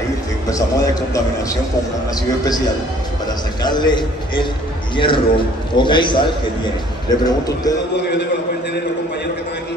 Ahí empezamos a descontaminación con un ácido especial para sacarle el hierro o Ok. la sal que tiene. Le pregunto a Ustedes que yo tengo la los compañeros que están aquí.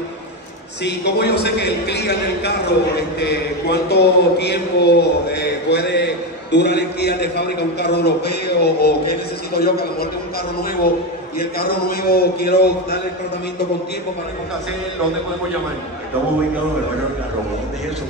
Sí, como yo sé que el clear del carro, este, cuánto tiempo eh, puede durar el clear de fábrica un carro europeo o qué necesito yo que a lo mejor tengo un carro nuevo y el carro nuevo quiero darle el tratamiento con tiempo para qué hacer, ¿dónde podemos llamar? estamos ubicados en el barrio de Robón de eso,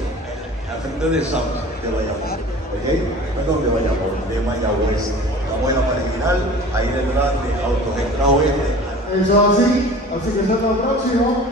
al frente de Sam, de Bayamón. ¿Ok? Perdón, de Bayamón, de Mayagüez. Estamos en la marginal, ahí detrás de Autogestra Oeste. Eso así, así que eso es lo próximo.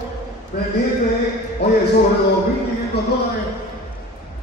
Pendiente, oye, sobre 2.500 dólares.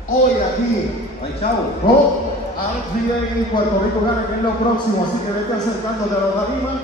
Hoy aquí, Ay, chavo. con RGA y Puerto Rico Gana, que es lo próximo. Así que vete acercándote a la tarima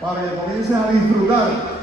para que comiences a disfrutar.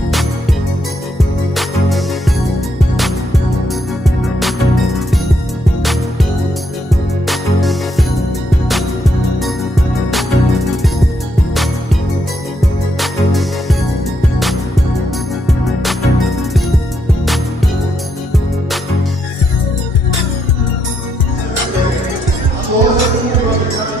Todo el